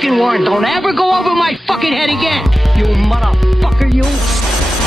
Fucking warned. Don't ever go over my fucking head again. You motherfucker, you.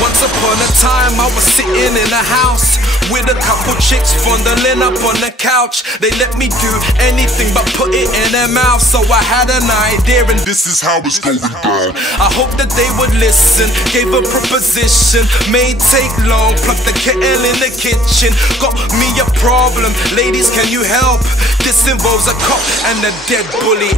Once upon a time, I was sitting in a house with a couple chicks fondling up on the couch. They let me do anything but put it in their mouth. So I had an idea, and this is how it's going down. I hope that they would listen. Gave a proposition, may take long. Plug the kettle in the kitchen. Got me a problem, ladies, can you help? This involves a cop and a dead bully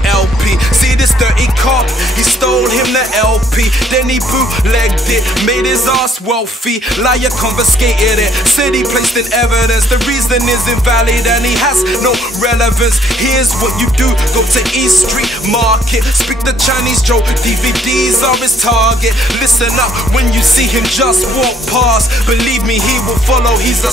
LP. See this dirty cop, he stole him the LP. Then he bootlegged it, made his ass wealthy. Liar confiscated it, said he placed in evidence. The reason is invalid and he has no relevance. Here's what you do go to East Street Market, speak the Chinese Joe. DVDs are his target. Listen up when you see him just walk past. Believe me, he will follow. He's a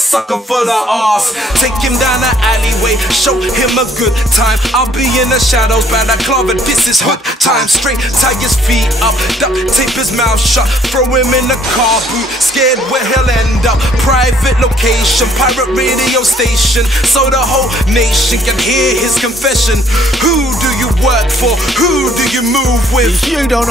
sucker full of ass. Take him down the alleyway, show him a good time. I'll be in the shadows, balaclava. This is hood time. Straight tie his feet up, duct his mouth shut, throw him in the car boot. Scared where he'll end up. Private location, pirate radio station, so the whole nation can hear his confession. Who do you work for? Who do you move with? You don't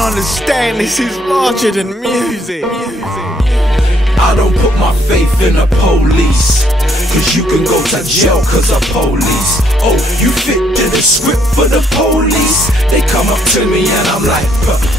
understand, this is larger than music. music. I don't put my faith in the police. Cause you can go to jail cause of police. Oh, you fit to the script for the police. They come up to me and I'm like,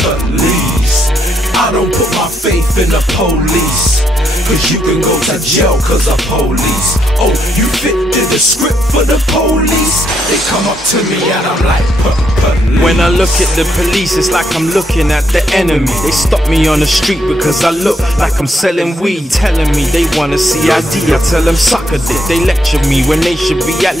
police. I don't put my faith in the police. Cause you can go to jail cause of police. Oh, you fit to the script for the police. They come up to me and I'm like, police. When I look at the police, it's like I'm looking at the enemy. They stop me on the street because I look like I'm selling weed. Telling me they wanna see ID, I tell them suck a dick. They lecture me when they should be at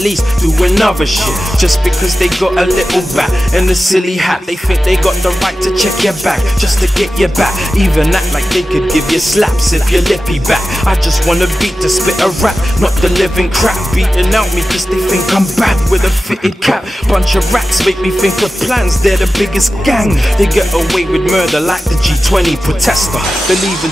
least doing other shit. Just because they got a little bat and a silly hat, they think they got the right to check your back just to get your back. Even act like they could give you slaps if your lippy back. I just wanna beat to spit a rap, not the living crap. Beating out me cause they think I'm bad with a fitted cap. Bunch of rats make me think of plans, they're the biggest gang. They get away with murder like the G20 protester. They'll even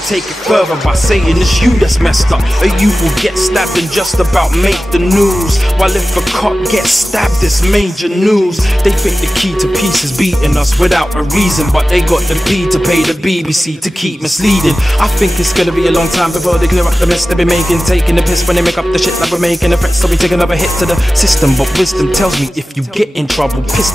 take it further by saying it's you that's messed up. Or you will get stabbed and just about make the news. While if a cop gets stabbed, it's major news. They think the key to peace is beating us without a reason, but they got the B to pay the BBC to keep misleading. I think it's gonna be a long time before they clear up the mess they be making. Taking the piss when they make up the shit like we're making a threat, so we take another hit to the system. But wisdom tells me if you get in trouble, piss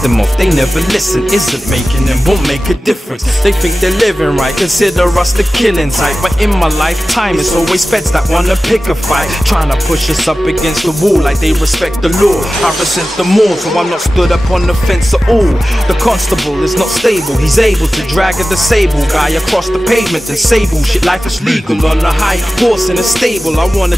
them off. They never listen, isn't making them, won't make a difference. They think they're living right, consider us the killing type. But in my lifetime, it's always feds that wanna pick a fight. Trying to push us up against the wall like they respect the law. I resent them more, so I'm not stood up on the fence at all. The constable is not stable, he's able to drag a disabled guy across the pavement and say bullshit. Life is legal on a high horse in a stable. I wanna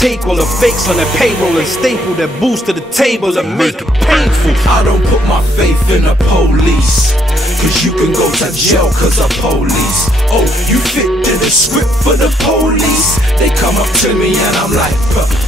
take all the fakes on their payroll and staple their boost to the table and make it painful. I don't put my faith in the police. Cause you can go to jail cause of police. Oh, you fit to the script for the police. They come up to me and I'm like,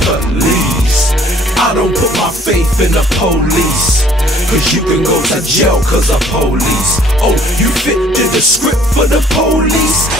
police. I don't put my faith in the police. Cause you can go to jail cause of police. Oh, you fit to the script for the police.